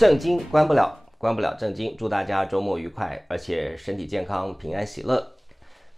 正经关不了，关不了正经。祝大家周末愉快，而且身体健康，平安喜乐。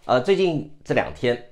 呃，最近这两天，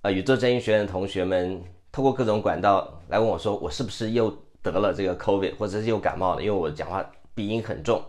呃，宇宙真音学院的同学们透过各种管道来问我说，我是不是又得了这个 COVID，或者是又感冒了？因为我讲话鼻音很重。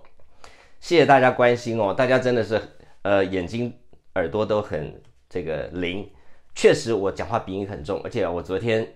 谢谢大家关心哦，大家真的是呃眼睛耳朵都很这个灵。确实，我讲话鼻音很重，而且我昨天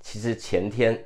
其实前天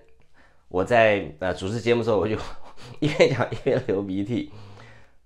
我在呃主持节目的时候，我就一边讲一边流鼻涕。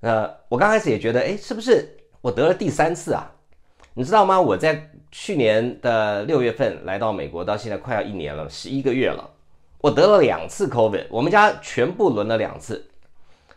呃，我刚开始也觉得，哎，是不是我得了第三次啊？你知道吗？我在去年的六月份来到美国，到现在快要一年了，十一个月了。我得了两次 COVID，我们家全部轮了两次。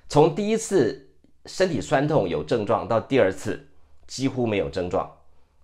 从第一次身体酸痛有症状，到第二次几乎没有症状。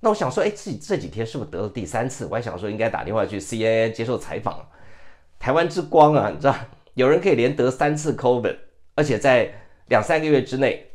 那我想说，哎，自己这几天是不是得了第三次？我还想说，应该打电话去 CNN 接受采访。台湾之光啊，你知道，有人可以连得三次 COVID，而且在两三个月之内。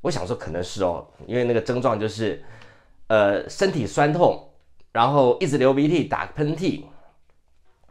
我想说，可能是哦，因为那个症状就是，呃，身体酸痛，然后一直流鼻涕、打喷嚏。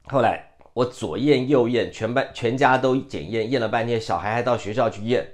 后来我左验右验，全班全家都检验，验了半天，小孩还到学校去验，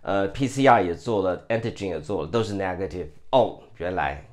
呃，PCR 也做了，Antigen 也做了，都是 negative。哦，原来。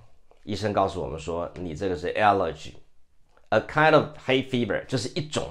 医生告诉我们说，你这个是 allergy，a kind of hay fever，就是一种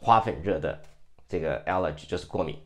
花粉热的这个 allergy，就是过敏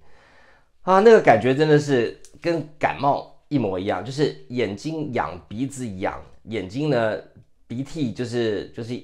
啊。那个感觉真的是跟感冒一模一样，就是眼睛痒、鼻子痒，眼睛呢鼻涕就是就是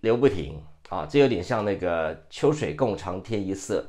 流不停啊。这有点像那个秋水共长天一色，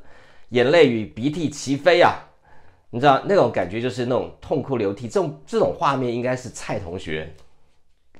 眼泪与鼻涕齐飞啊。你知道那种感觉就是那种痛哭流涕，这种这种画面应该是蔡同学。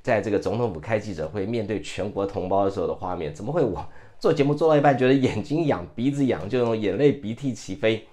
在这个总统府开记者会，面对全国同胞的时候的画面，怎么会我做节目做到一半，觉得眼睛痒、鼻子痒，就用眼泪鼻涕齐飞？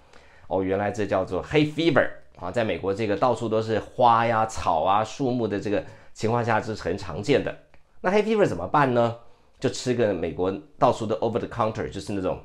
哦，原来这叫做黑 fever 啊！在美国，这个到处都是花呀、草啊、树木的这个情况下，是很常见的。那黑 fever 怎么办呢？就吃个美国到处的 over the counter，就是那种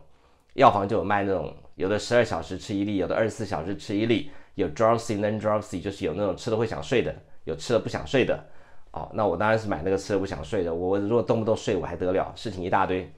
药房就有卖那种，有的十二小时吃一粒，有的二十四小时吃一粒，有 drowsy non drowsy，就是有那种吃了会想睡的，有吃了不想睡的。哦，那我当然是买那个吃了不想睡的。我如果动不动睡，我还得了，事情一大堆。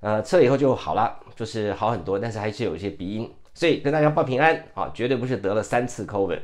呃，吃了以后就好了，就是好很多，但是还是有一些鼻音，所以跟大家报平安啊，绝对不是得了三次 COVID，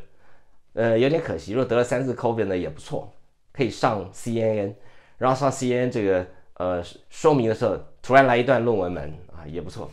呃，有点可惜。如果得了三次 COVID 呢，也不错，可以上 CNN，然后上 CNN 这个呃说明的时候，突然来一段论文门啊，也不错。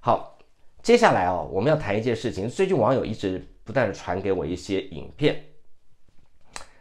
好，接下来哦，我们要谈一件事情，最近网友一直不断的传给我一些影片，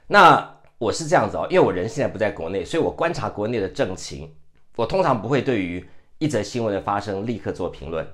那。我是这样子哦，因为我人现在不在国内，所以我观察国内的政情。我通常不会对于一则新闻的发生立刻做评论，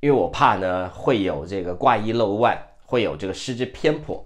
因为我怕呢会有这个挂一漏万，会有这个失之偏颇。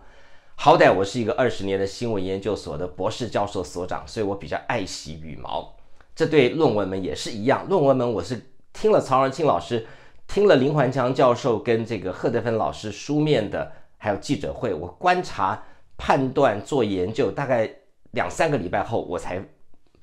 好歹我是一个二十年的新闻研究所的博士教授所长，所以我比较爱惜羽毛。这对论文们也是一样，论文们我是听了曹仁清老师，听了林环强教授跟这个贺德芬老师书面的，还有记者会，我观察。判断做研究，大概两三个礼拜后，我才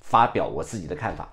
发表我自己的看法。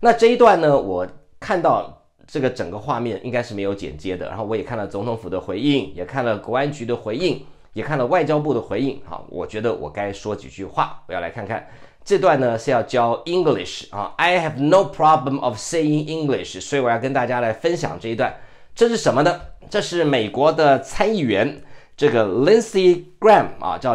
那这一段呢，我看到这个整个画面应该是没有剪接的，然后我也看了总统府的回应，也看了国安局的回应，也看了外交部的回应。好，我觉得我该说几句话，我要来看看这段呢是要教 English 啊，I have no problem of saying English，所以我要跟大家来分享这一段。这是什么呢？这是美国的参议员。这个 Lindsey Graham 啊，叫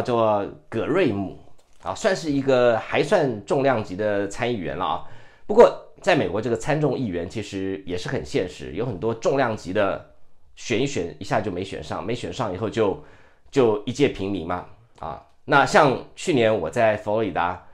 做葛瑞姆啊，算是一个还算重量级的参议员了啊。不过，在美国这个参众议员其实也是很现实，有很多重量级的选一选一下就没选上，没选上以后就就一介平民嘛啊。那像去年我在佛罗里达，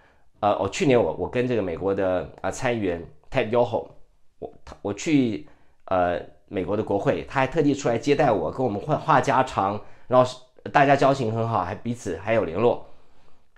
呃，我去年我我跟这个美国的啊参议员 Ted Yoho，我他我去呃美国的国会，他还特地出来接待我，跟我们话话家常。然后大家交情很好，还彼此还有联络。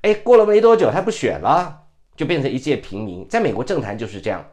哎，过了没多久，他不选了，就变成一介平民。在美国政坛就是这样，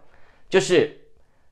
就是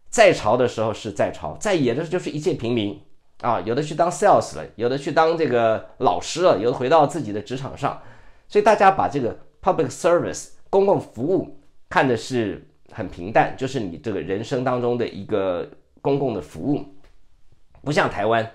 在朝的时候是在朝，在野的时候就是一介平民啊。有的去当 sales 了，有的去当这个老师了，有的回到自己的职场上。所以大家把这个 public service 公共服务看的是很平淡，就是你这个人生当中的一个公共的服务，不像台湾。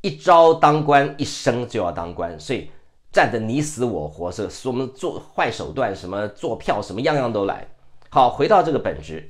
一朝当官，一生就要当官，所以战得你死我活，是我们做坏手段，什么做票，什么样样都来。好，回到这个本质，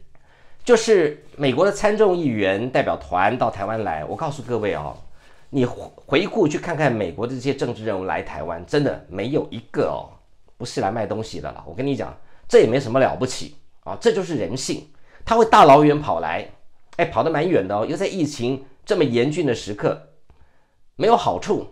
就是美国的参众议员代表团到台湾来。我告诉各位哦，你回顾去看看美国的这些政治人物来台湾，真的没有一个哦，不是来卖东西的了。我跟你讲，这也没什么了不起啊，这就是人性。他会大老远跑来，哎，跑得蛮远的哦，又在疫情这么严峻的时刻，没有好处。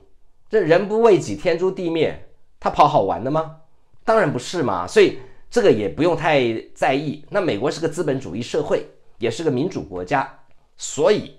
这人不为己，天诛地灭，他跑好玩的吗？当然不是嘛。所以这个也不用太在意。那美国是个资本主义社会，也是个民主国家，所以。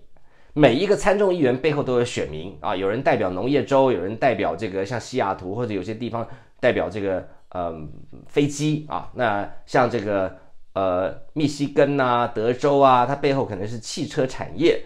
每一个参众议员背后都有选民啊，有人代表农业州，有人代表这个像西雅图或者有些地方代表这个呃飞机啊，那像这个呃密西根呐、德州啊，它背后可能是汽车产业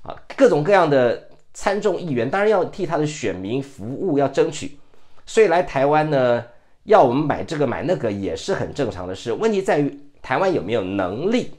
啊，各种各样的参众议员当然要替他的选民服务，要争取，所以来台湾呢，要我们买这个买那个也是很正常的事。问题在于台湾有没有能力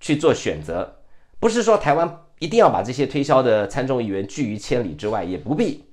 去做选择，不是说台湾。一定要把这些推销的参众议员拒于千里之外，也不必。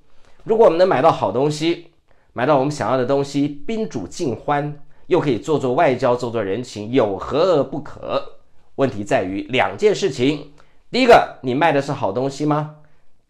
如果我们能买到好东西，买到我们想要的东西，宾主尽欢，又可以做做外交，做做人情，有何不可？问题在于两件事情：第一个，你卖的是好东西吗？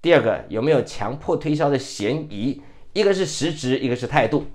第二个，有没有强迫推销的嫌疑？一个是实质，一个是态度。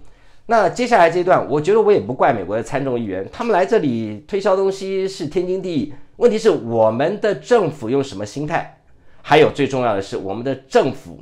那接下来这段，我觉得我也不怪美国的参众议员，他们来这里推销东西是天经地义。问题是我们的政府用什么心态？还有最重要的是，我们的政府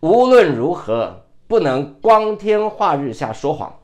无论如何不能光天化日下说谎。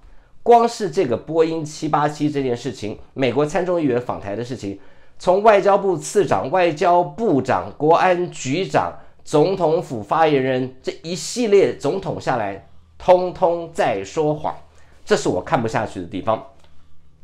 光是这个波音七八七这件事情，美国参众议员访台的事情，从外交部次长、外交部长、国安局长、总统府发言人这一系列总统下来，通通在说谎，这是我看不下去的地方。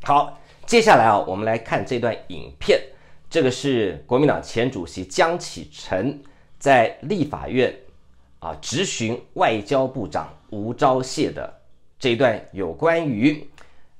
好，接下来啊，我们来看这段影片。这个是国民党前主席江启臣在立法院啊质询外交部长吴钊燮的这一段有关于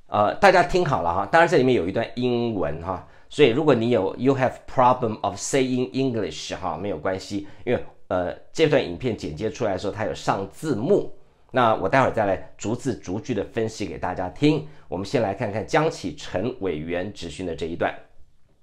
呃大家听好了哈，当然这里面有一段英文哈，所以如果你有 you have problem of saying English 哈没有关系，因为呃这段影片剪接出来的时候它有上字幕，那我待会儿再来逐字逐句的分析给大家听。我们先来看看江启臣委员质询的这一段。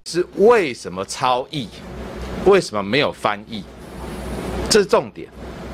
是为什么超译？为什么没有翻译？这是重点。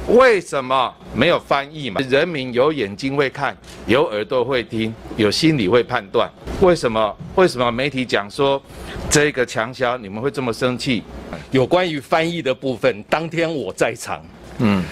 为什么没有翻译嘛？人民有眼睛会看，有耳朵会听，有心理会判断。为什么？为什么媒体讲说这个强销，你们会这么生气？有关于翻译的部分，当天我在场，嗯，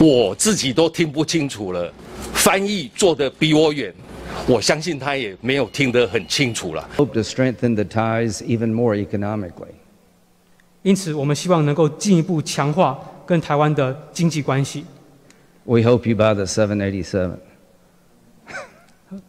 我自己都听不清楚了，翻译做的比我远。我相信他也没有听得很清楚了。Hope to strengthen the ties even more economically。因此，我们希望能够进一步强化跟台湾的经济关系。We hope you buy the 787.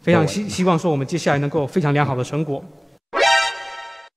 非常 希希望说，我们接下来能够非常良好的成果。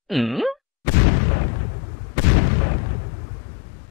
嗯。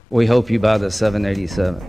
We hope you buy the 787.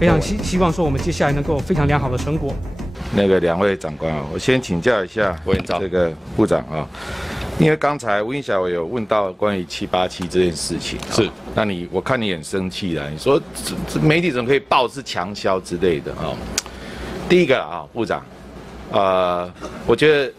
非常希希望说，我们接下来能够非常良好的成果。那个两位长官啊，我先请教一下这个部长啊，因为刚才温小伟有问到关于七八七这件事情，是，那你我看你很生气了，你说这媒体怎么可以报是强销之类的啊？第一个啊，部长，呃，我觉得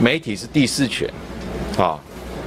媒体是第四权，啊，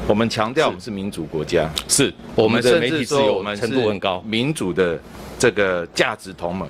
我们强调我们是民主国家，是我们的媒体自由程度很高，民主的。这个价值同盟，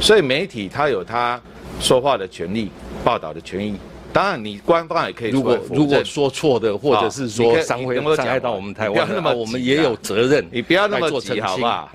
所以媒体他有他说话的权利，报道的权益。当然，你官方也可以。如果如果说错的，或者是说伤害伤害到我们台湾，那么我们也有责任。你不要那么急，好不好？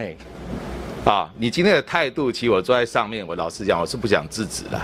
啊，你今天的态度，其实我坐在上面，我老实讲，我是不想制止的，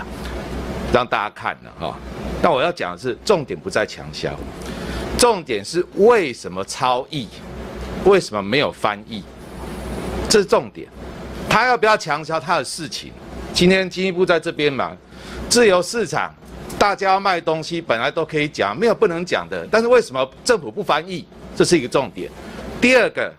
让大家看的哈。但我要讲的是，重点不在强销，重点是为什么超译，为什么没有翻译，这是重点。他要不要强销他的事情？今天经济部在这边嘛，自由市场，大家要卖东西本来都可以讲，没有不能讲的。但是为什么政府不翻译？这是一个重点。第二个，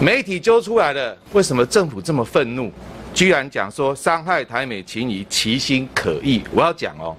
媒体揪出来的，为什么政府这么愤怒？居然讲说伤害台美情谊，其心可疑。我要讲哦，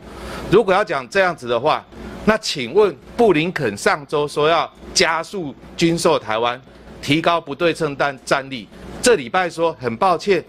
如果要讲这样子的话，那请问布林肯上周说要加速军售台湾，提高不对称战战力。这礼拜说很抱歉，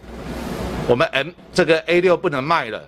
我们 M 这个 A 六不能卖了。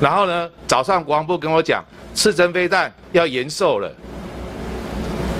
然后呢，早上国防部跟我讲，刺针飞弹要延寿了。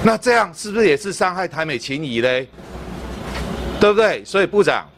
那这样是不是也是伤害台美情谊嘞？对不对？所以部长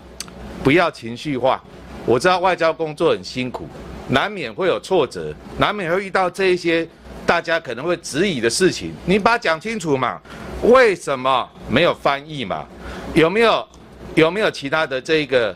不要情绪化。我知道外交工作很辛苦，难免会有挫折，难免会遇到这一些大家可能会质疑的事情。你把它讲清楚嘛？为什么没有翻译嘛？有没有有没有其他的这个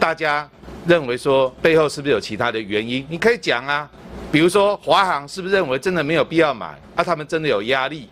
大家认为说背后是不是有其他的原因？你可以讲啊，比如说华航是不是认为真的没有必要买？啊，他们真的有压力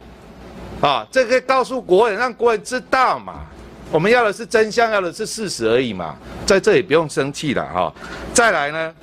啊？这个告诉国人，让国人知道嘛。我们要的是真相，要的是事实而已嘛，在这里不用生气了哈。再来呢，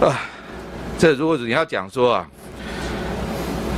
啊，这如果你要讲说啊，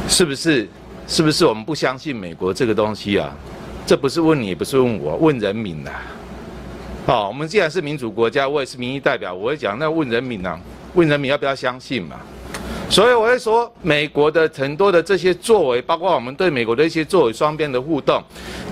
是不是是不是我们不相信美国这个东西啊？这不是问你，不是问我，问人民呐。好，我们既然是民主国家，我也是民意代表，我会讲，那问人民呢，问人民要不要相信嘛？所以我会说，美国的很多的这些作为，包括我们对美国的一些作为双边的互动，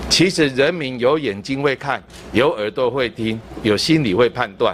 其实人民有眼睛会看，有耳朵会听，有心理会判断，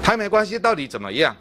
台美关系到底怎么样？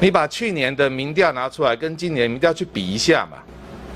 你把去年的民调拿出来跟今年民调去比一下嘛，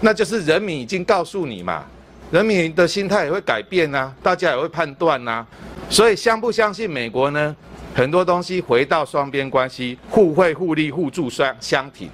那就是人民已经告诉你嘛，人民的心态也会改变呐，大家也会判断呐，所以相不相信美国呢？很多东西回到双边关系，互惠互利互助相相挺。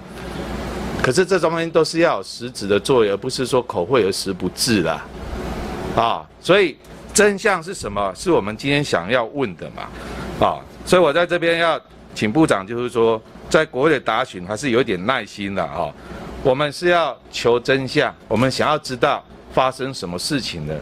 可是这中间都是要有实质的作用，而不是说口惠而实不至啦。啊！所以真相是什么？是我们今天想要问的嘛？啊！所以我在这边要请部长，就是说，在国内的答询还是有点耐心的啊。我们是要求真相，我们想要知道发生什么事情的。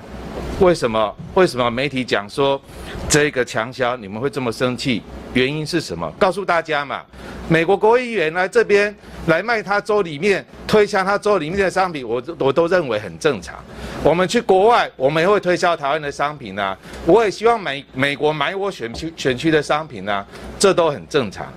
为什么？为什么媒体讲说这个强销你们会这么生气？原因是什么？告诉大家嘛。美国国会议员来这边来卖他州里面推销他州里面的商品，我我都认为很正常。我们去国外，我们也会推销台湾的商品啊。我也希望美美国买我选区选区的商品啊，这都很正常。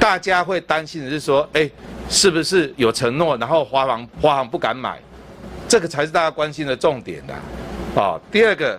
大家会担心的是说，哎，是不是有承诺，然后华航华航不敢买？这个才是大家关心的重点的。啊，第二个，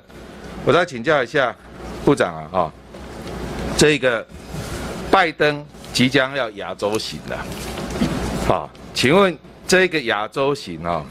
我再请教一下部长啊，啊，这个拜登即将要亚洲行了，啊，请问这个亚洲行啊，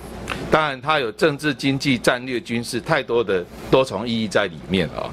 当然它有政治、经济、战略、军事太多的多重意义在里面啊，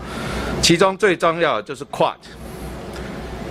其中最重要的就是 QUAD，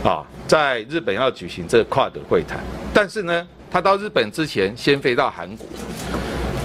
啊，在日本要举行这个 QUAD 会谈，但是呢，他到日本之前先飞到韩国。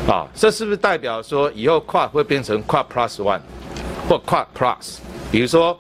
啊，这是不是代表说以后 Quad 会变成 Quad Plus One 或 Quad Plus？比如说，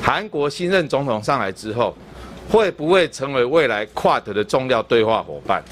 韩国新任总统上来之后，会不会成为未来 Quad 的重要对话伙伴？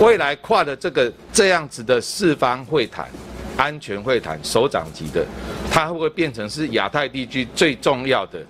未来 Quad 这个这样子的四方会谈、安全会谈、首长级的，它会不会变成是亚太地区最重要的？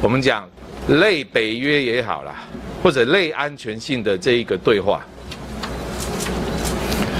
我们讲类北约也好啦，或者类安全性的这一个对话，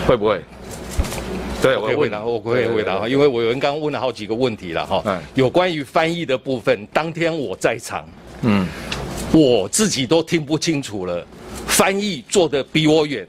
会不会？对，我可以回答，我可以回答哈，因为我有人刚刚问了好几个问题了哈。嗯。有关于翻译的部分，当天我在场，嗯，我自己都听不清楚了，翻译做的比我远。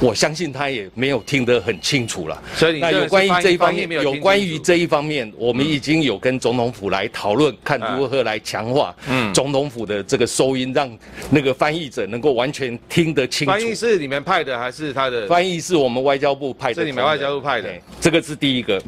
我相信他也没有听得很清楚了，所以那有关于这一方面，有关于这一方面，我们已经有跟总统府来讨论，看如何来强化总统府的这个收音，让那个翻译者能够完全听得清楚。翻译是你们派的还是他的？翻译是我们外交部派的。是你们外交部派的，这个是第一个。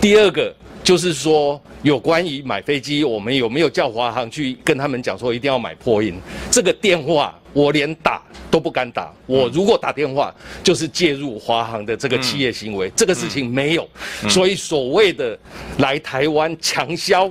第二个就是说，有关于买飞机，我们有没有叫华航去跟他们讲说一定要买破音？这个电话我连打。都不敢打。我如果打电话，就是介入华航的这个企业行为，这个事情没有。所以所谓的来台湾强销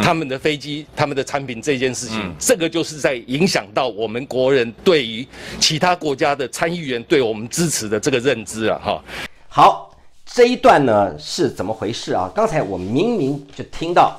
他们的飞机、他们的产品这件事情，这个就是在影响到我们国人对于其他国家的参议员对我们支持的这个认知了哈。好，这一段呢是怎么回事啊？刚才我明明就听到，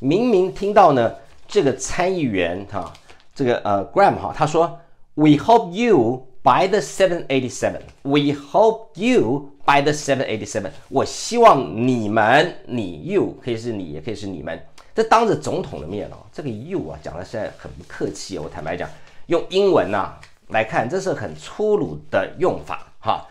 明明听到呢，这个参议员哈，这个呃 Graham 哈，他说。We hope you by the 787. We hope you by the 787. 我希望你们，你 you 可以是你，也可以是你们。这当着总统的面哦，这个 you 啊讲的实在很不客气哦。我坦白讲，用英文呐来看，这是很粗鲁的用法哈。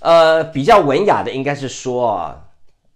呃，比较文雅的应该是说，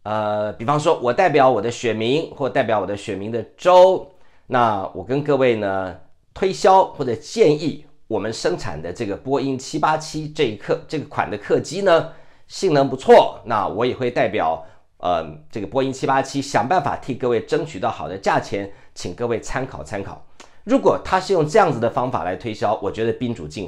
呃，比方说我代表我的选民，或代表我的选民的州，那我跟各位呢推销或者建议。我们生产的这个波音七八七这一客这个款的客机呢，性能不错。那我也会代表呃这个波音七八七，想办法替各位争取到好的价钱，请各位参考参考。如果他是用这样子的方法来推销，我觉得宾主尽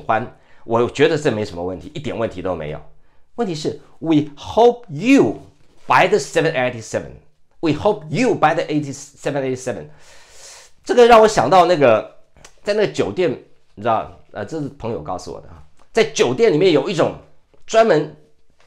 欢，我觉得这没什么问题，一点问题都没有。问题是，We hope you by the seven eighty seven. We hope you by the eighty seven eighty seven. 这个让我想到那个在那个酒店，你知道，呃，这是朋友告诉我的啊，在酒店里面有一种专门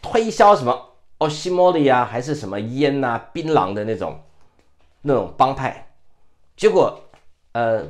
推销什么 oshimori 啊，还是什么烟呐、槟榔的那种那种帮派，结果，呃。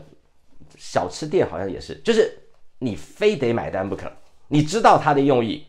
小吃店好像也是，就是你非得买单不可。你知道他的用意，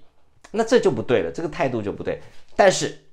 那这就不对了，这个态度就不对。但是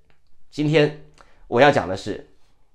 今天我要讲的是，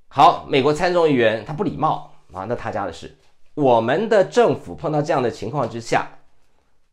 好，美国参众议员他不礼貌啊，那他家的事。我们的政府碰到这样的情况之下，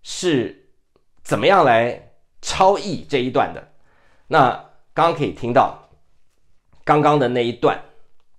是怎么样来超译这一段的？那刚刚可以听到刚刚的那一段，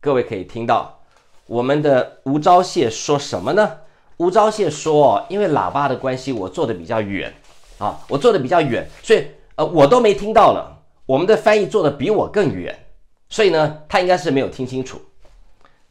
各位可以听到。我们的吴钊燮说什么呢？吴钊燮说：“因为喇叭的关系，我坐的比较远啊，我坐的比较远，所以呃，我都没听到了。我们的翻译坐的比我更远，所以呢，他应该是没有听清楚。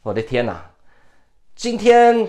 我的天哪！今天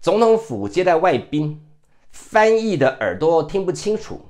总统府接待外宾，翻译的耳朵听不清楚。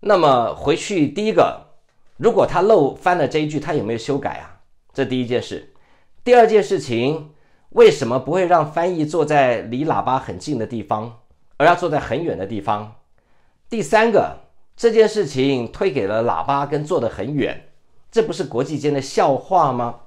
那么回去第一个，如果他漏翻了这一句，他有没有修改啊？这第一件事。第二件事情。”为什么不会让翻译坐在离喇叭很近的地方，而要坐在很远的地方？第三个，这件事情推给了喇叭跟坐得很远，这不是国际间的笑话吗？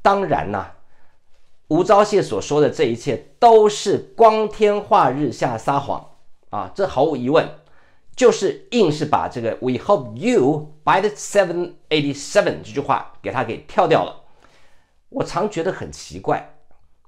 当然啦，吴钊燮所说的这一切都是光天化日下撒谎啊！这毫无疑问，就是硬是把这个 “We hope you by the seven eighty seven” 这句话给他给跳掉了。我常觉得很奇怪。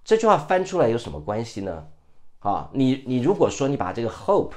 这句话翻出来有什么关系呢？啊，你你如果说你把这个 hope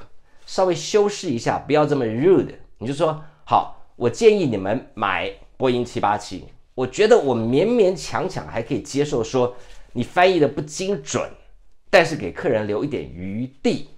稍微修饰一下，不要这么 rude，你就说好，我建议你们买波音七八七。我觉得我勉勉强强还可以接受，说你翻译的不精准，但是给客人留一点余地。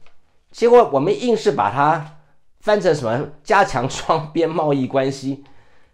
结果我们硬是把它翻成什么加强双边贸易关系，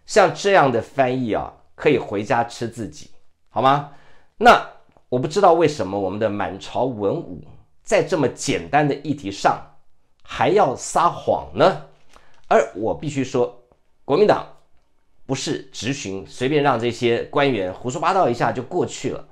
像这样的翻译啊，可以回家吃自己，好吗？那。我不知道为什么我们的满朝文武在这么简单的议题上还要撒谎呢？而我必须说，国民党不是直询，随便让这些官员胡说八道一下就过去了。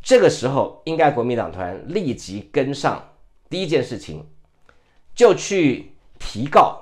这个时候，应该国民党团立即跟上，第一件事情就去提告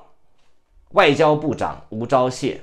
外交部长吴钊燮，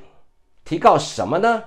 提告什么呢？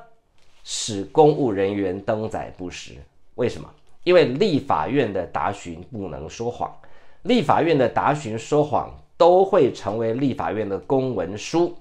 使公务人员登载不实。为什么？因为立法院的答询不能说谎，立法院的答询说谎都会成为立法院的公文书。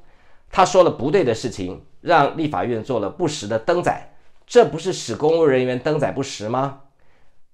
他说了不对的事情，让立法院做了不实的登载，这不是使公务人员登载不实吗？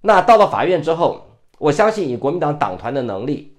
那到了法院之后，我相信以国民党党团的能力，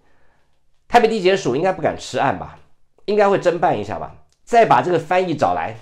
台北地检署应该不敢吃案吧？应该会侦办一下吧？再把这个翻译找来，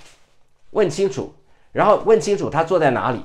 问清楚，然后问清楚他坐在哪里。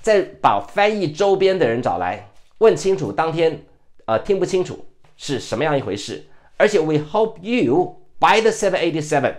再把翻译周边的人找来，问清楚当天，呃，听不清楚是什么样一回事。而且，we hope you buy the seven eighty seven，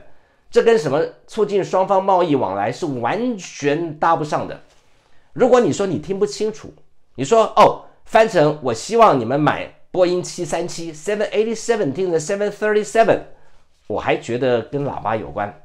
这跟什么促进双方贸易往来是完全搭不上的。如果你说你听不清楚，你说哦，翻成我希望你们买波音七三七 seven eighty seven，听成 seven thirty seven，我还觉得跟喇叭有关。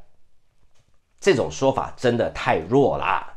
这种说法真的太弱了。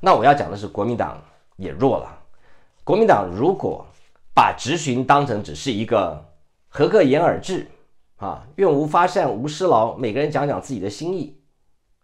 那我要讲的是，国民党也弱了。国民党如果把质询当成只是一个合个言而至啊，愿无发善，无失劳，每个人讲讲自己的心意，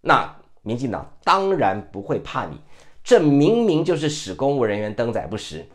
那民进党当然不会怕你。这明明就是使公务人员登载不实，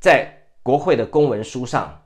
在国会的公文书上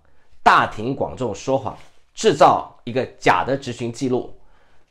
大庭广众说谎，制造一个假的执行记录。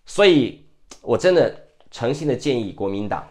所以，我真的诚心的建议国民党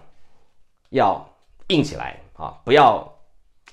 要。硬起来啊！不要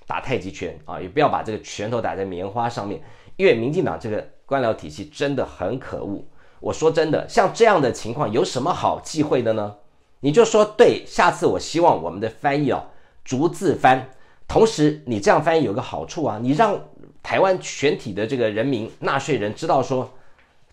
打太极拳啊！也不要把这个拳头打在棉花上面，因为民进党这个官僚体系真的很可恶。我说真的，像这样的情况有什么好忌讳的呢？你就说对，下次我希望我们的翻译啊逐字翻，同时你这样翻译有个好处啊，你让台湾全体的这个人民纳税人知道说，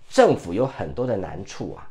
政府有很多的难处啊，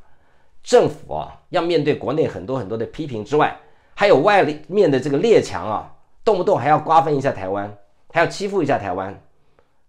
政府啊要面对国内很多很多的批评之外。还有外面的这个列强啊，动不动还要瓜分一下台湾，还要欺负一下台湾。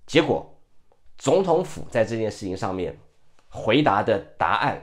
结果，总统府在这件事情上面回答的答案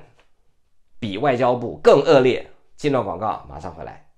比外交部更恶劣。进段广告，马上回来。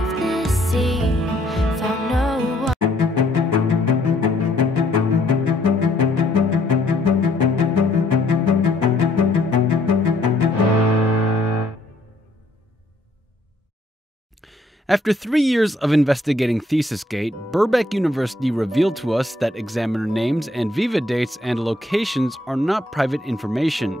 After three years of investigating ThesisGate, Burbeck University revealed to us that examiner names and viva dates and locations are not private information.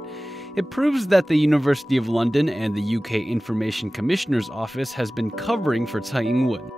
It proves that the University of London and the UK Information Commissioner's Office has been covering for Tsai Ing-wen.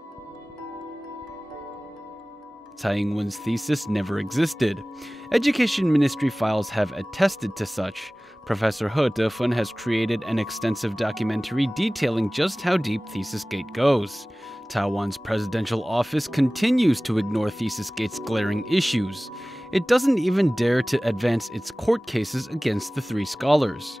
Tsai Ing-wen's thesis never existed. Education Ministry files have attested to such. Professor Defun has created an extensive documentary detailing just how deep ThesisGate goes. Taiwan's presidential office continues to ignore ThesisGate's glaring issues. It doesn't even dare to advance its court cases against the three scholars.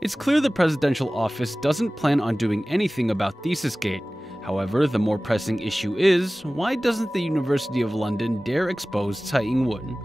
It's clear the presidential office doesn't plan on doing anything about ThesisGate. However, the more pressing issue is why doesn't the University of London dare expose Tsai Ing wen?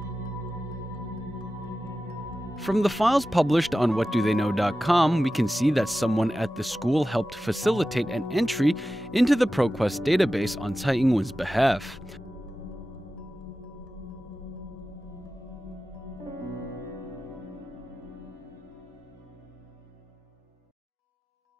From the files published on whatdotheyknow.com, we can see that someone at the school helped facilitate an entry into the ProQuest database on Tsai Ing-wen's behalf.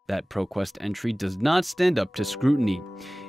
That ProQuest entry does not stand up to scrutiny.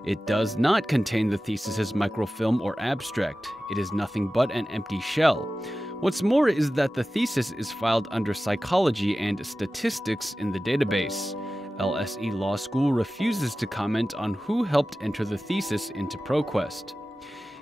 It does not contain the thesis's microfilm or abstract. It is nothing but an empty shell. What's more is that the thesis is filed under psychology and statistics in the database. LSE Law School refuses to comment on who helped enter the thesis into ProQuest.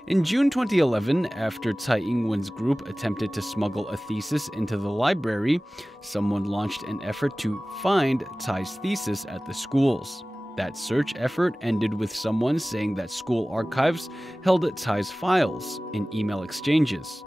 In June 2011, after Tsai Ing-wen's group attempted to smuggle a thesis into the library, someone launched an effort to find Tsai's thesis at the schools. That search effort ended with someone saying that school archives held Tsai's files in email exchanges.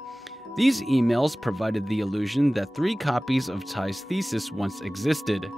These emails provided the illusion that three copies of Tsai's thesis once existed.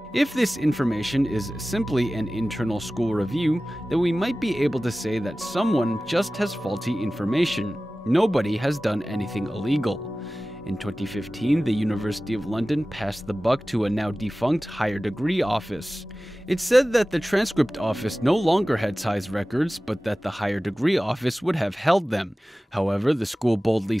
If this information is simply an internal school review, then we might be able to say that someone just has faulty information. Nobody has done anything illegal. In 2015, the University of London passed the buck to a now defunct higher degree office. It said that the transcript office no longer had ties records, but that the higher degree office would have held them. However, the school boldly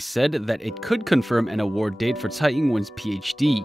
said that it could confirm an award date for Tsai Ing-wen's PhD.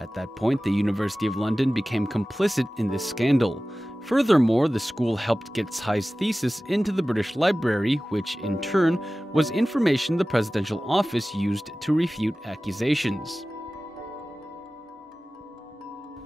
At that point, the University of London became complicit in this scandal. Furthermore, the school helped get Tsai's thesis into the British Library, which in turn was information the presidential office used to refute accusations.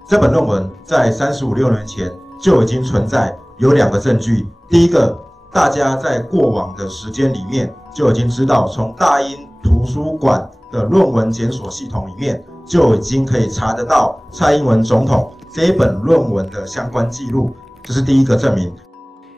这本论文在三十五六年前就已经存在，有两个证据。第一个，大家在过往的时间里面就已经知道，从大英图书馆的论文检索系统里面就已经可以查得到蔡英文总统这一本论文的相关记录。 这是第一个证明。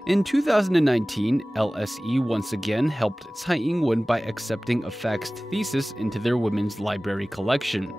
In 2019, LSE once again helped Tsai Ing-wen by accepting a faxed thesis into their women's library collection.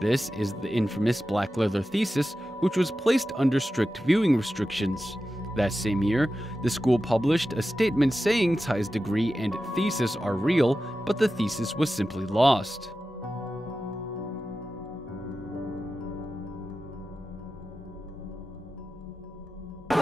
This is the infamous black leather thesis, which was placed under strict viewing restrictions. That same year, the school published a statement saying Tsai's degree and thesis are real, but the thesis was simply lost.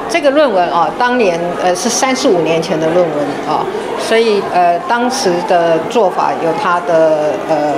这个论文啊，当年呃是三十五年前的论文啊，所以呃当时的做法有他的呃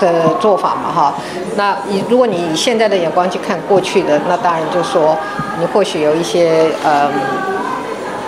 的做法嘛哈。那以如果你以现在的眼光去看过去的，那当然就说你或许有一些呃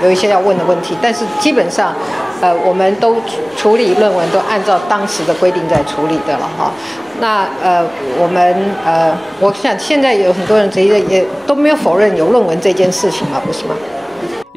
有一些要问的问题，但是基本上呃我们都处理论文都按照当时的规定在处理的了哈。那呃，我们呃，我想现在有很多人直接也都没有否认有论文这件事情嘛，不是吗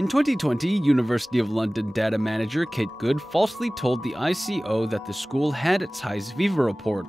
？In 2020, University of London data manager Kate Good falsely told the ICO that the school had Tsai's Viva report.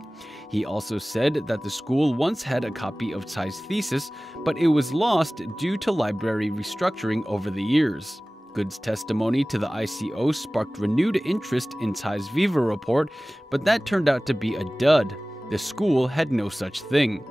He also said that the school once had a copy of Tsai's thesis, but it was lost due to library restructuring over the years. Good's testimony to the ICO sparked renewed interest in Tsai's Viva report, but that turned out to be a dud. The school had no such thing.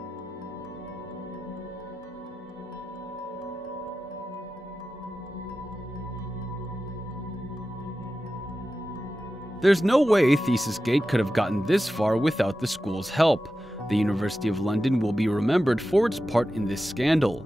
There's no way ThesisGate could have gotten this far without the school's help. The University of London will be remembered for its part in this scandal.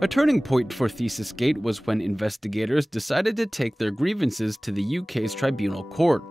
A turning point for ThesisGate was when investigators decided to take their grievances to the UK's tribunal court.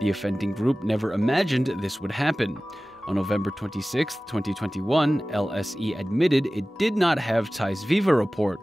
The offending group never imagined this would happen. On November 26, 2021, LSE admitted it did not have Tsai's Viva report.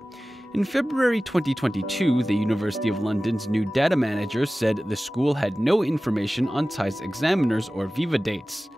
In February 2022, the University of London's new data manager said the school had no information on Tsai's examiners or Viva dates.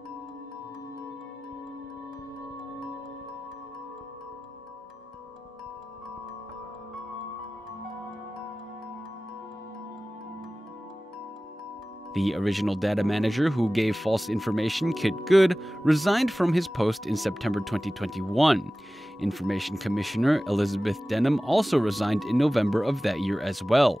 The original data manager who gave false information, Kit Good, resigned from his post in September 2021. Information Commissioner Elizabeth Denham also resigned in November of that year as well.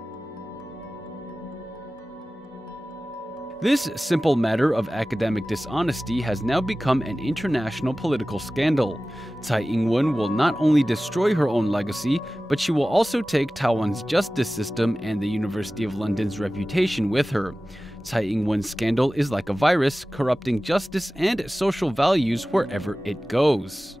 This simple matter of academic dishonesty has now become an international political scandal. Tsai Ing-wen will not only destroy her own legacy, but she will also take Taiwan's justice system and the University of London's reputation with her. Tsai Ing-wen's scandal is like a virus, corrupting justice and social values wherever it goes.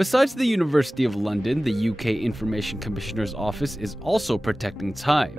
Besides the University of London, the UK Information Commissioner's Office is also protecting Tsai.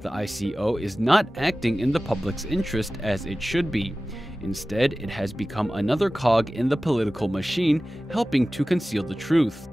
The ICO is not acting in the public's interest as it should be. Instead, it has become another cog in the political machine, helping to conceal the truth.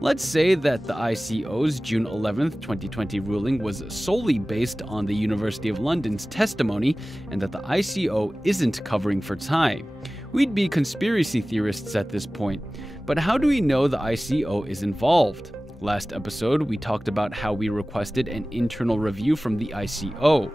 Let's say that the ICO's June 11, 2020 ruling was solely based on the University of London's testimony and that the ICO isn't covering for Tsai. We'd be conspiracy theorists at this point, but how do we know the ICO is involved? Last episode, we talked about how we requested an internal review from the ICO.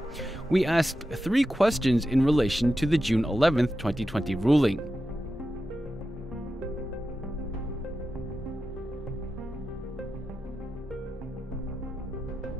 We asked three questions in relation to the June 11, 2020 ruling.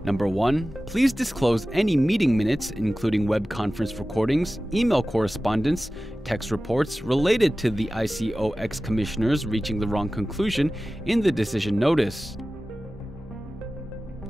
Number 1. Please disclose any meeting minutes, including web conference recordings, email correspondence, text reports related to the ICO ex commissioners reaching the wrong conclusion in the decision notice.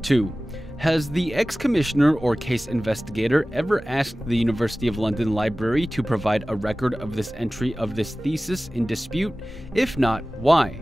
2. Has the ex commissioner or case investigator ever asked the University of London Library to provide a record of this entry of this thesis in dispute? If not, why?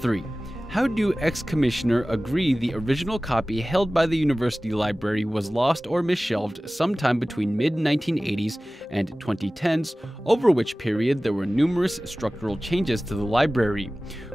3. How do ex commissioner agree the original copy held by the university library was lost or misshelved sometime between mid 1980s and 2010s, over which period there were numerous structural changes to the library?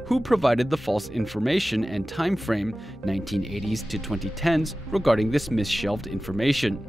Who provided the false information and time frame 1980s to 2010s regarding this misshelved information?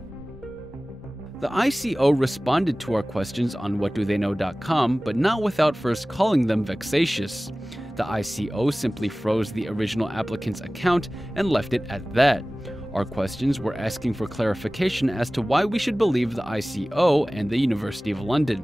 The ICO responded to our questions on whatdotheyknow.com, but not without first calling them vexatious. The ICO simply froze the original applicant's account and left it at that. Our questions were asking for clarification as to why we should believe the ICO and the University of London.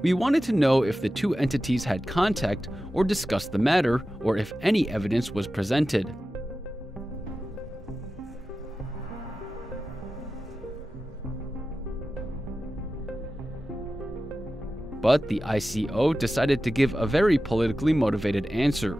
We wanted to know if the two entities had contact or discussed the matter, or if any evidence was presented. But the ICO decided to give a very politically motivated answer.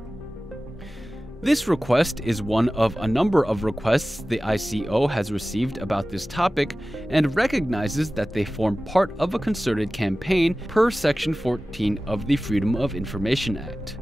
This request is one of a number of requests the ICO has received about this topic and recognizes that they form part of a concerted campaign per Section 14 of the Freedom of Information Act.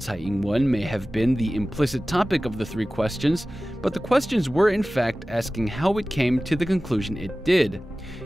Tsai Ing-wen may have been the implicit topic of the three questions, but the questions were in fact asking how it came to the conclusion it did.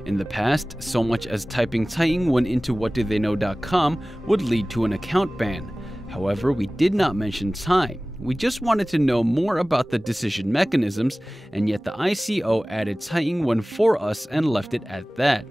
In the past, so much as typing Tsai Ing-wen into whatdotheyknow.com would lead to an account ban. However, we did not mention Tsai. We just wanted to know more about the decision mechanisms, and yet the ICO added Tsai Ing-wen for us and left it at that.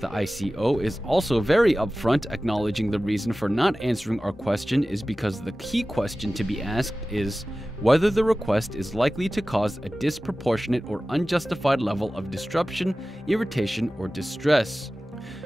The ICO is also very upfront, acknowledging the reason for not answering our question is because the key question to be asked is whether the request is likely to cause a disproportionate or unjustified level of disruption, irritation, or distress.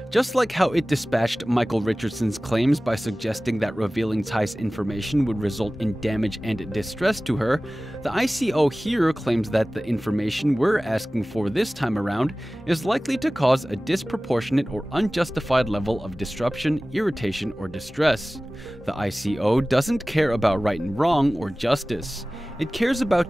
Just like how it dispatched Michael Richardson's claims by suggesting that revealing Tsai's information would result in damage and distress to her, the ICO here claims that the information we're asking for this time around is likely to cause a disproportionate or unjustified level of disruption, irritation, or distress. The ICO doesn't care about right and wrong or justice. It cares about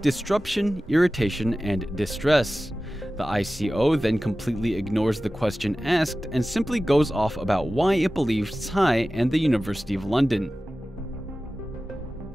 disruption, irritation, and distress. The ICO then completely ignores the question asked and simply goes off about why it believes Tsai and the University of London.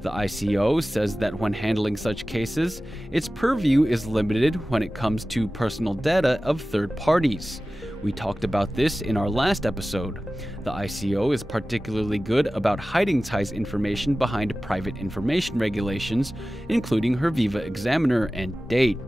The ICO says that when handling such cases, its purview is limited when it comes to personal data of third parties. We talked about this in our last episode. The ICO is particularly good about hiding Tsai's information behind private information regulations, including her Viva examiner and date.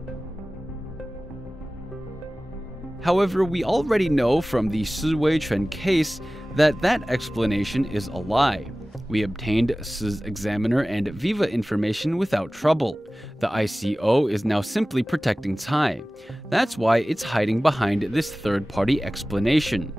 However, we already know from the Shi Weiquan case that that explanation is a lie. We obtained Shi's examiner and Viva information without trouble. The ICO is now simply protecting Tsai. That's why it's hiding behind this third party explanation.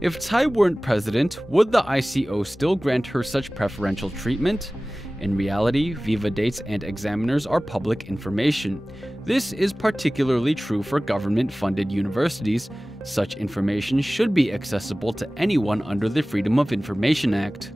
If Tsai weren't president, would the ICO still grant her such preferential treatment? In reality, Viva dates and examiners are public information. This is particularly true for government funded universities. Such information should be accessible to anyone under the Freedom of Information Act.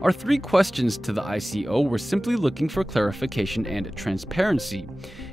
Our three questions to the ICO were simply looking for clarification and transparency.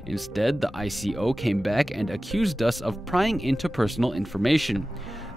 Instead, the ICO came back and accused us of prying into personal information.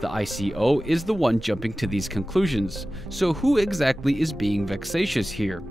The ICO is the one jumping to these conclusions, so who exactly is being vexatious here?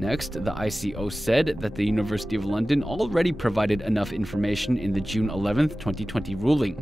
Next, the ICO said that the University of London already provided enough information in the June 11, 2020 ruling.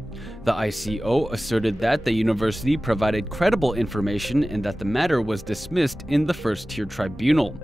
The ICO asserted that the university provided credible information and that the matter was dismissed in the first tier tribunal.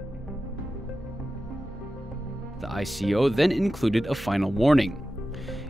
The ICO then included a final warning.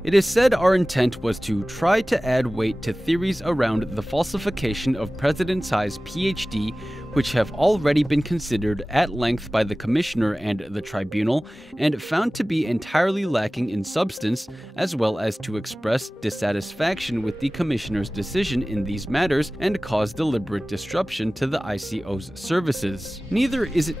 It is said our intent was to try to add weight to theories around the falsification of President Tsai's PhD which have already been considered at length by the Commissioner and the Tribunal and found to be entirely lacking in substance, as well as to express dissatisfaction with the Commissioner's decision in these matters and cause deliberate disruption to the ICO's services. Neither is it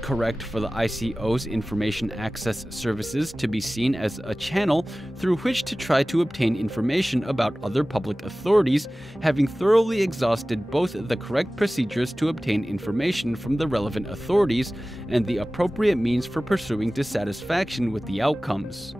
correct for the ICO's information access services to be seen as a channel through which to try to obtain information about other public authorities, having thoroughly exhausted both the correct procedures to obtain information information from the relevant authorities and the appropriate means for pursuing dissatisfaction with the outcomes.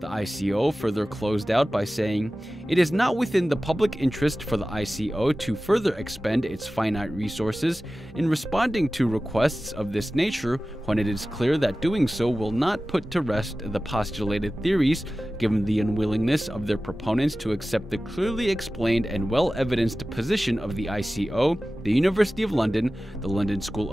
The ICO further closed out by saying, It is not within the public interest for the ICO to further expend its finite resources in responding to requests of this nature when it is clear that doing so will not put to rest the postulated theories, given the unwillingness of their proponents to accept the clearly explained and well evidenced position of the ICO, the University of London, the London School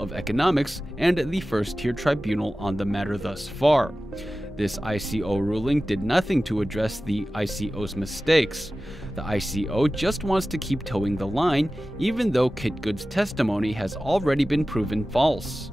of Economics, and the First Tier Tribunal on the matter thus far. This ICO ruling did nothing to address the ICO's mistakes. The ICO just wants to keep toeing the line, even though Kitgood's testimony has already been proven false.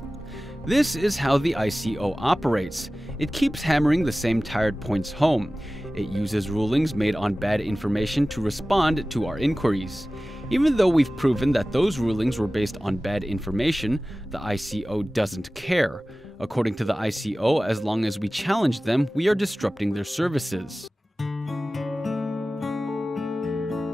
This is how the ICO operates. It keeps hammering the same tired points home. It uses rulings made on bad information to respond to our inquiries. Even though we've proven that those rulings were based on bad information, the ICO doesn't care. According to the ICO, as long as we challenge them, we are disrupting their services.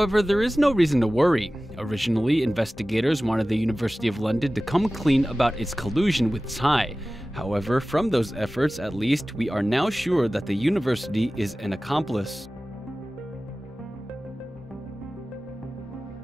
However, there is no reason to worry. Originally, investigators wanted the University of London to come clean about its collusion with Tsai. However, from those efforts, at least, we are now sure that the university is an accomplice.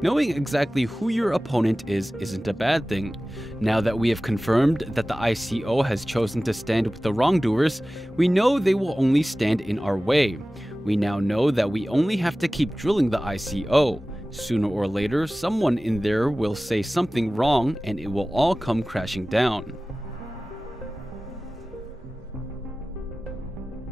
Knowing exactly who your opponent is isn't a bad thing. Now that we have confirmed that the ICO has chosen to stand with the wrongdoers, we know they will only stand in our way. We now know that we only have to keep drilling the ICO. Sooner or later, someone in there will say something wrong and it will all come crashing down.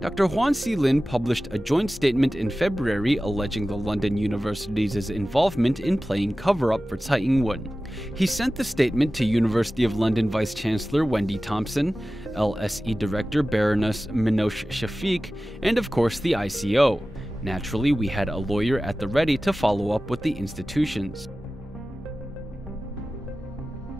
Dr. Huan Si Lin published a joint statement in February alleging the London University's involvement in playing cover-up for Tsai Ing-wen. He sent the statement to University of London Vice Chancellor Wendy Thompson, LSE Director Baroness Minosh Shafiq, and of course the ICO. Naturally, we had a lawyer at the ready to follow up with the institutions.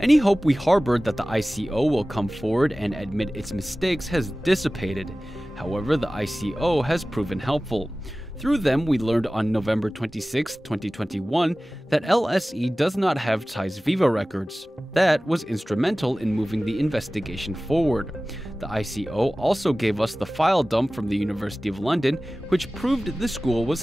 Any hope we harbored that the ICO will come forward and admit its mistakes has dissipated. However, the ICO has proven helpful. Through them, we learned on November 26, 2021, that LSE does not have Tsai's Viva records. That was instrumental in moving the investigation forward. The ICO also gave us the file dump from the University of London, which proved the school was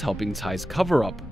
helping Tsai's cover up.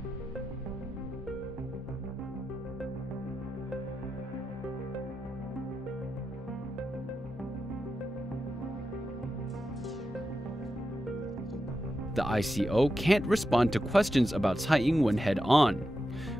ICO can't respond to questions about Tsai Ing-wen head-on.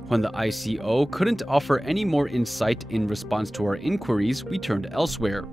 When the ICO couldn't offer any more insight in response to our inquiries, we turned elsewhere.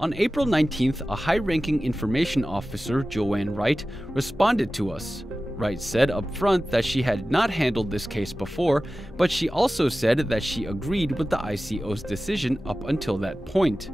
On April 19th, a high ranking information officer, Joanne Wright, responded to us. Wright said up front that she had not handled this case before, but she also said that she agreed with the ICO's decision up until that point.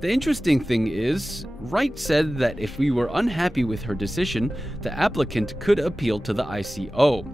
The interesting thing is, Wright said that if we were unhappy with her decision, the applicant could appeal to the ICO.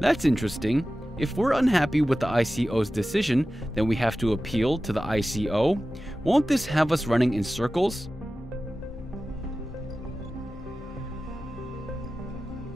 That's interesting. If we're unhappy with the ICO's decision, then we have to appeal to the ICO. Won't this have us running in circles?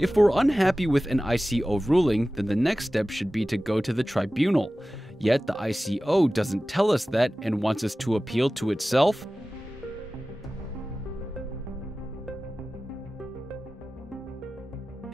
If we're unhappy with an ICO ruling, then the next step should be to go to the tribunal. Yet the ICO doesn't tell us that and wants us to appeal to itself?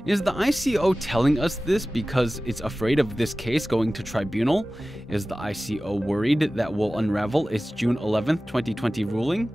Is the ICO telling us this because it's afraid of this case going to tribunal? Is the ICO worried that will unravel its June 11, 2020 ruling?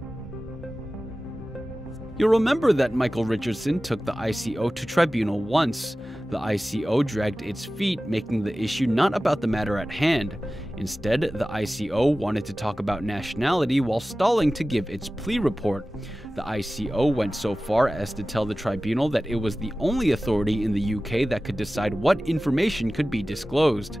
You'll remember that Michael Richardson took the ICO to tribunal once. The ICO dragged its feet, making the issue not about the matter at hand. Instead, the ICO wanted to talk about nationality while stalling to give its plea report. The ICO went so far as to tell the tribunal that it was the only authority in the UK that could decide what information could be disclosed.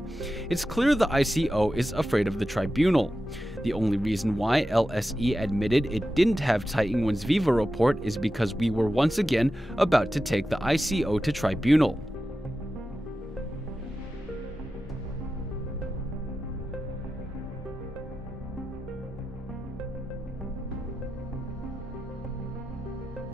It's clear the ICO is afraid of the tribunal. The only reason why LSE admitted it didn't have Ing-wen's Viva report is because we were once again about to take the ICO to tribunal.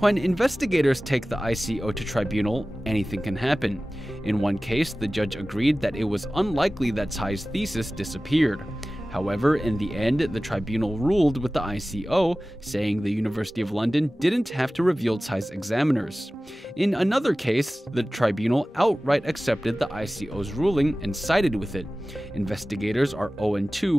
When investigators take the ICO to tribunal, anything can happen. In one case, the judge agreed that it was unlikely that Tsai's thesis disappeared. However, in the end, the tribunal ruled with the ICO, saying the University of London didn't have to reveal Tsai's examiners. In another case, the tribunal outright accepted the ICO's ruling and sided with it. Investigators are 0 2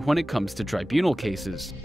when it comes to tribunal cases.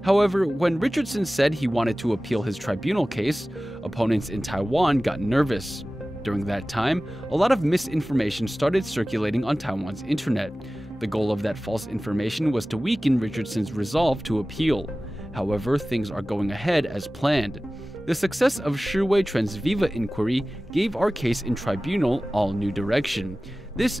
However, when Richardson said he wanted to appeal his tribunal case, opponents in Taiwan got nervous. During that time, a lot of misinformation started circulating on Taiwan's internet. The goal of that false information was to weaken Richardson's resolve to appeal. However, things are going ahead as planned. The success of Shi Wei-chuan's Viva inquiry gave our case in tribunal all new direction. This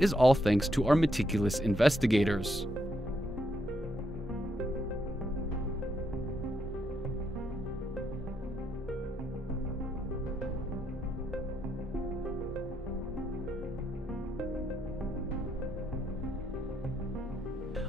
is all thanks to our meticulous investigators.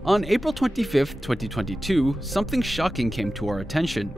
On April 25, 2022, something shocking came to our attention.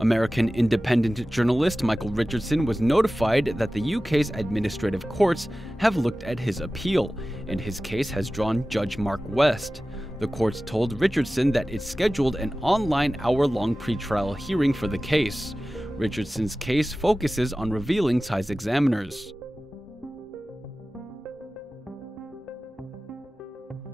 American independent journalist Michael Richardson was notified that the UK's administrative courts have looked at his appeal, and his case has drawn Judge Mark West. The courts told Richardson that it scheduled an online hour long pretrial hearing for the case. Richardson's case focuses on revealing Tsai's examiners.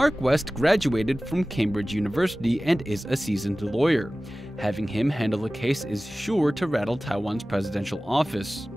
Mark West graduated from Cambridge University and is a seasoned lawyer. Having him handle a case is sure to rattle Taiwan's presidential office.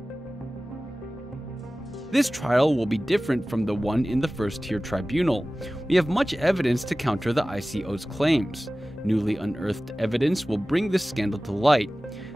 This trial will be different from the one in the first tier tribunal. We have much evidence to counter the ICO's claims. Newly unearthed evidence will bring this scandal to light.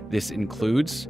This includes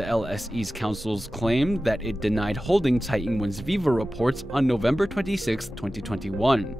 The LSE's councils claimed that it denied holding Ing-wen's Viva reports on November 26, 2021.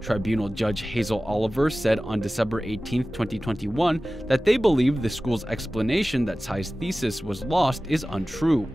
Tribunal Judge Hazel Oliver said on December 18, 2021, that they believe the school's explanation that Tsai's thesis was lost is untrue.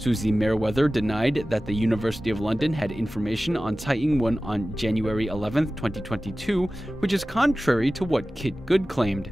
Susie Meriwether denied that the University of London had information on Tsai Ing-wen on January 11, 2022, which is contrary to what Kit Good claimed.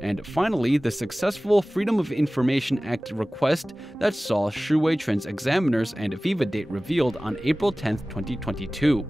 And finally, the successful Freedom of Information Act request that saw Shi Wei-chun's examiners and Viva date revealed on April 10, 2022.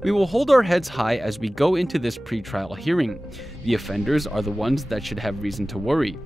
We will hold our heads high as we go into this pretrial hearing. The offenders are the ones that should have reason to worry.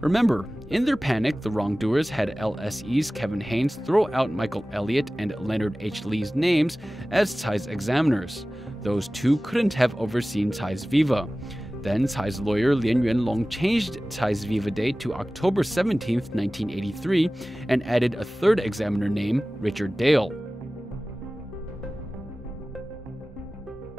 Remember, in their panic, the wrongdoers had LSE's Kevin Haynes throw out Michael Elliott and Leonard H. Lee's names as Tsai's examiners. Those two couldn't have overseen Tsai's Viva. Then Tsai's lawyer Lien Yuanlong changed Tsai's Viva date to October 17, 1983, and added a third examiner name, Richard Dale.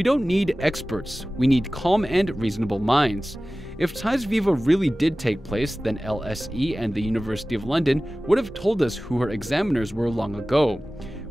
We don't need experts, we need calm and reasonable minds. If Tsai's Viva really did take place, then LSE and the University of London would have told us who her examiners were long ago.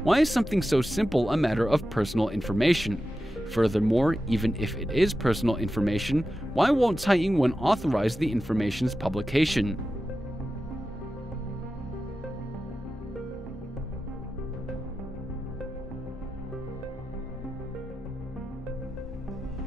Why is something so simple a matter of personal information? Furthermore, even if it is personal information, why won't Tsai Ing-wen authorize the information's publication?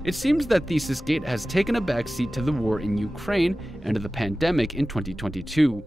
It seems that ThesisGate has taken a backseat to the war in Ukraine and the pandemic in 2022.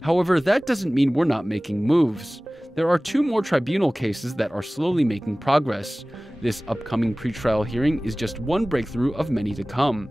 However, that doesn't mean we're not making moves. There are two more tribunal cases that are slowly making progress. This upcoming pretrial hearing is just one breakthrough of many to come.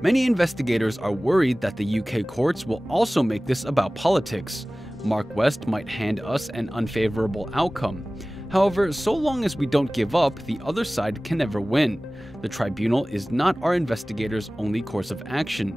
Many investigators are worried that the UK courts will also make this about politics. Mark West might hand us an unfavorable outcome. However, so long as we don't give up, the other side can never win. The tribunal is not our investigators' only course of action.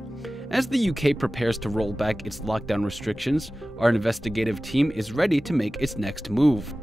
As the UK prepares to roll back its lockdown restrictions, our investigative team is ready to make its next move.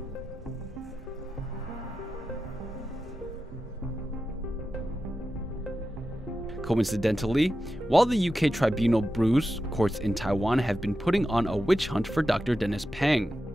Coincidentally, while the UK tribunal brews, courts in Taiwan have been putting on a witch hunt for Dr. Dennis Peng.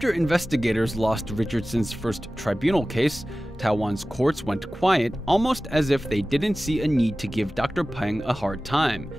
After investigators lost Richardson's first tribunal case, Taiwan's courts went quiet, almost as if they didn't see a need to give Dr. Peng a hard time.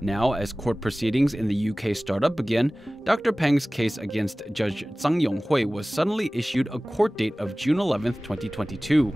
Now, as court proceedings in the UK start up again, Dr. Peng's case against Judge Zhang Yonghui was suddenly issued a court date of June 11, 2022.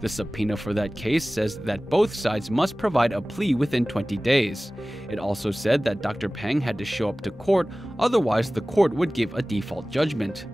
The subpoena for that case says that both sides must provide a plea within 20 days. It also said that Dr. Peng had to show up to court, otherwise, the court would give a default judgment.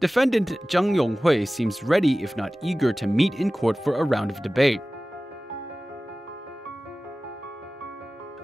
Defendant Zhang Yonghui seems ready, if not eager, to meet in court for a round of debate.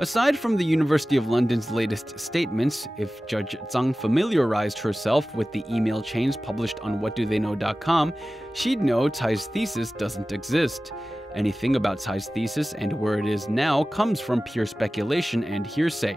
Aside from the University of London's latest statements, if Judge Zhang familiarized herself with the email chains published on whatdotheyknow.com, she'd know Tsai's thesis doesn't exist. Anything about Tsai's thesis and where it is now comes from pure speculation and hearsay.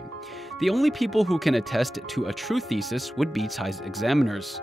The only people who can attest to a true thesis would be Tsai's examiners.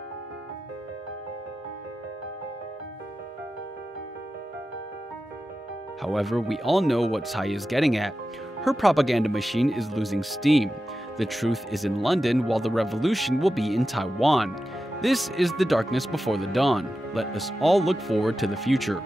However, we all know what Tsai is getting at. Her propaganda machine is losing steam. The truth is in London, while the revolution will be in Taiwan. This is the darkness before the dawn. Let us all look forward to the future.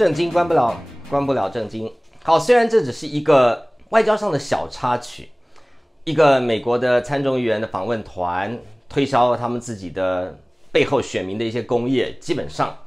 正经关不了，关不了正经。好，虽然这只是一个外交上的小插曲，一个美国的参众议员的访问团推销他们自己的背后选民的一些工业，基本上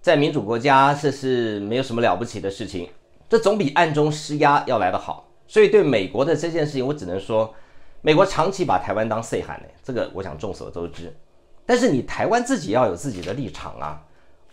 在民主国家这是没有什么了不起的事情，这总比暗中施压要来得好。所以对美国的这件事情，我只能说，美国长期把台湾当 C 喊呢，这个我想众所周知。但是你台湾自己要有自己的立场啊。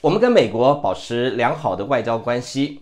我们跟美国保持良好的外交关系，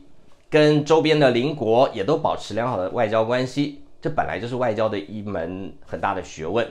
跟周边的邻国也都保持良好的外交关系，这本来就是外交的一门很大的学问。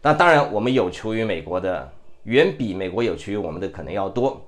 那当然，我们有求于美国的，远比美国有求于我们的可能要多。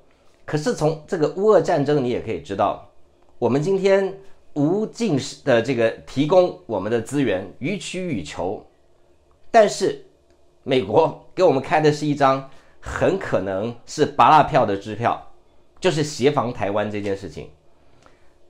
可是从这个乌俄战争，你也可以知道，我们今天无尽的这个提供我们的资源，予取予求，但是美国给我们开的是一张很可能是拔蜡票的支票。就是协防台湾这件事情，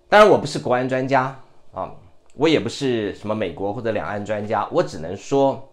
当然我不是国安专家啊，我也不是什么美国或者两岸专家，我只能说，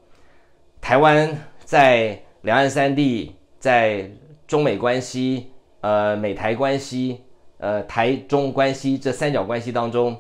台湾在两岸三地、在中美关系、呃美台关系、呃台中关系这三角关系当中，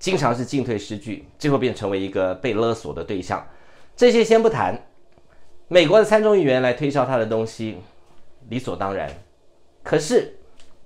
经常是进退失据，最后便成为一个被勒索的对象。这些先不谈，美国的参众议员来推销他的东西，理所当然。可是。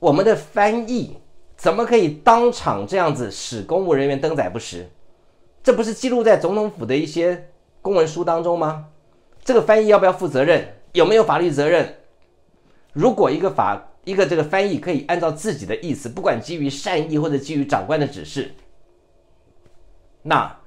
我们的翻译怎么可以当场这样子使公务人员登载不实？这不是记录在总统府的一些公文书当中吗？这个翻译要不要负责任？有没有法律责任？如果一个法一个这个翻译可以按照自己的意思，不管基于善意或者基于长官的指示，那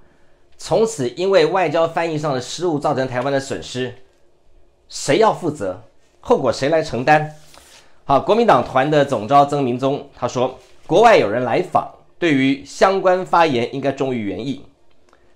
从此因为外交翻译上的失误造成台湾的损失，谁要负责？后果谁来承担？好，国民党团的总召曾明宗他说，国外有人来访，对于相关发言应该忠于原意。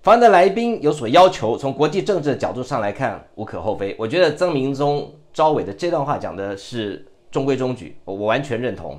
访问的来宾有所要求，从国际政治的角度上来看，无可厚非。我觉得曾明宗招委的这段话讲的是中规中矩，我完全认同。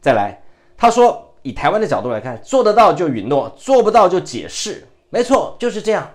再来，他说以台湾的角度来看，做得到就允诺，做不到就解释，没错，就是这样。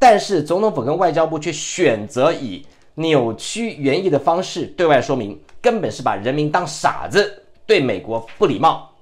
但是总统府跟外交部却选择以扭曲原意的方式对外说明，根本是把人民当傻子，对美国不礼貌。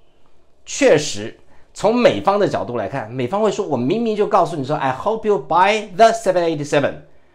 确实。从美方的角度来看，美方会说：“我明明就告诉你说，I hope you buy the 787。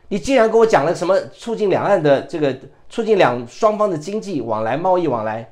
你既然跟我讲了什么促进两岸的这个促进两双方的经济往来、贸易往来，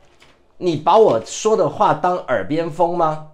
你把我说的话当耳边风吗？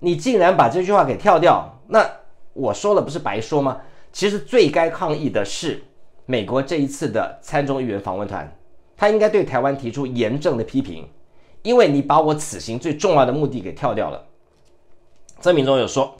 你竟然把这句话给跳掉，那我说了不是白说吗？其实最该抗议的是美国这一次的参众议员访问团，他应该对台湾提出严正的批评，因为你把我此行最重要的目的给跳掉了。”曾明忠有说，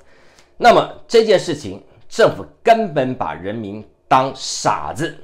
那么这件事情，政府根本把人民当傻子，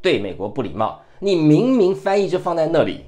对美国不礼貌。你明明翻译就放在那里，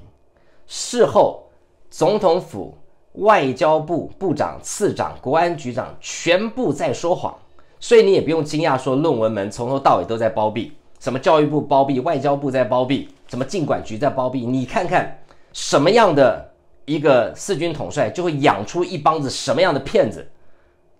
事后总统府、外交部部长、次长、国安局长全部在说谎，所以你也不用惊讶，说论文门从头到尾都在包庇，什么教育部包庇，外交部在包庇，什么尽管局在包庇。你看看什么样的？一个四军统帅就会养出一帮子什么样的骗子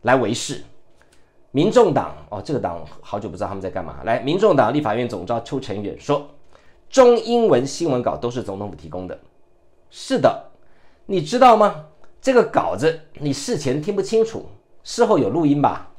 来为事？民众党哦，这个党好久不知道他们在干嘛。来，民众党立法院总召邱成远说，中英文新闻稿都是总统府提供的。是的，你知道吗？这个稿子你事前听不清楚，事后有录音吧？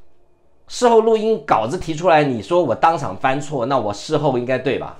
事后录音稿子提出来，你说我当场翻错，那我事后应该对吧？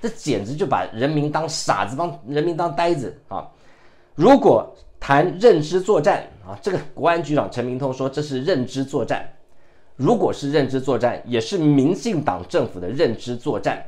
这简直就把人民当傻子，帮人民当呆子啊！如果谈认知作战啊，这个国安局长陈明通说这是认知作战。如果是认知作战，也是民进党政府的认知作战。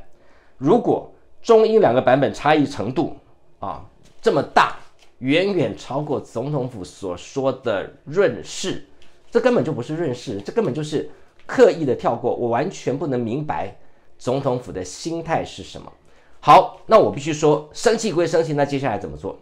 如果中英两个版本差异程度啊这么大，远远超过总统府所说的润饰，这根本就不是润饰，这根本就是刻意的跳过。我完全不能明白总统府的心态是什么。好，那我必须说，生气归生气，那接下来怎么做？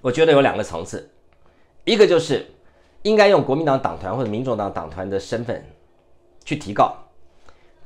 我觉得有两个层次，一个就是应该用国民党党团或者民众党党团的身份去提告，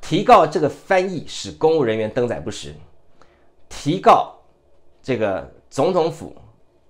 提告这个翻译使公务人员登载不实，提告这个总统府、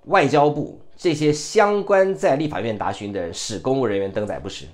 外交部这些相关在立法院答询的人使公务人员登载不实。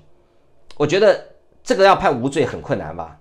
我觉得这个要判无罪很困难吧？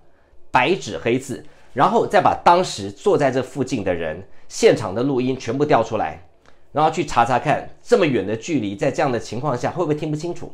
白纸黑字，然后再把当时坐在这附近的人现场的录音全部调出来。然后去查查看，这么远的距离，在这样的情况下，会不会听不清楚？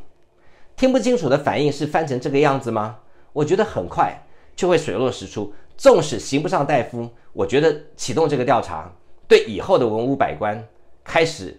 听不清楚的反应是翻成这个样子吗？我觉得很快就会水落石出。纵使刑不上大夫，我觉得启动这个调查，对以后的文武百官开始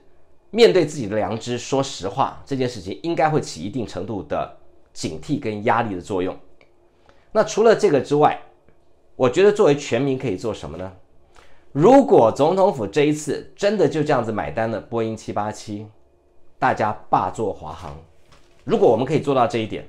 面对自己的良知，说实话，这件事情应该会起一定程度的警惕跟压力的作用。那除了这个之外，我觉得作为全民可以做什么呢？如果总统府这一次真的就这样子买单了波音七八七，大家霸座华航。如果我们可以做到这一点，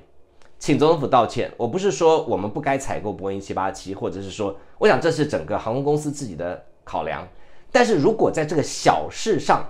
请总统府道歉。我不是说我们不该采购波音七八七，或者是说，我想这是整个航空公司自己的考量。但是如果在这个小事上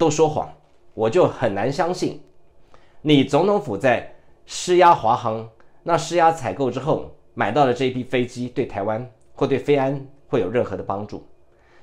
都说谎，我就很难相信你总统府在施压华航，那施压采购之后买到的这一批飞机对台湾或对飞安。会有任何的帮助，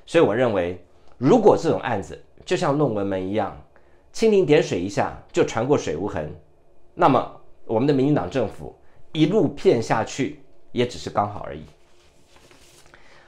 所以我认为，如果这种案子就像论文门一样，蜻蜓点水一下就传过水无痕，那么我们的民进党政府一路骗下去也只是刚好而已。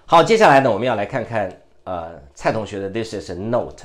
好，接下来呢，我们要来看看呃蔡同学的 This is a note，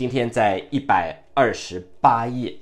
今天在一百二十八页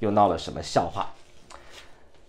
又闹了什么笑话？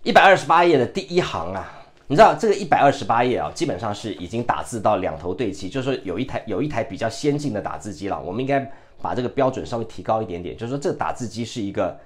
一百二十八页的第一行啊。你知道这个一百二十八页啊，基本上是已经打字到两头对齐，就是说有一台有一台比较先进的打字机了。我们应该把这个标准稍微提高一点点，就是说这打字机是一个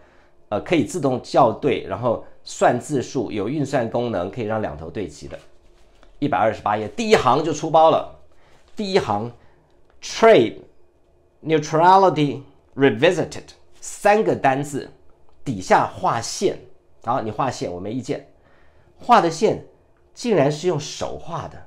呃可以自动校对，然后算字数，有运算功能，可以让两头对齐的。一百二十八页第一行就出包了，第一行 trade neutrality revisited 三个单字，底下画线，好，你画线我没意见，画的线竟然是用手画的。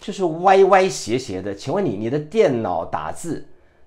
就是歪歪斜斜的，请问你，你的电脑打字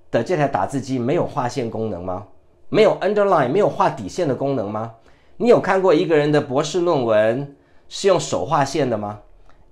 的这台打字机没有划线功能吗？没有 underline，没有画底线的功能吗？你有看过一个人的博士论文是用手画线的吗？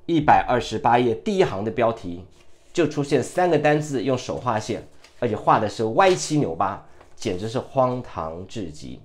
一百二十八页第一行的标题就出现三个单字用手画线，而且画的是歪七扭八，简直是荒唐至极。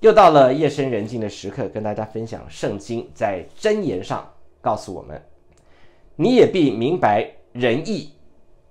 又到了夜深人静的时刻，跟大家分享圣经在箴言上告诉我们。你也必明白仁义、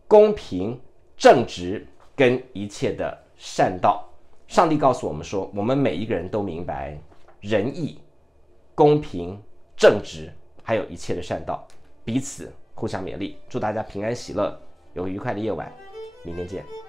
公平、正直跟一切的善道。上帝告诉我们说，我们每一个人都明白仁义、公平、正直，还有一切的善道，彼此互相勉励。祝大家平安喜乐，有个愉快的夜晚，明天见。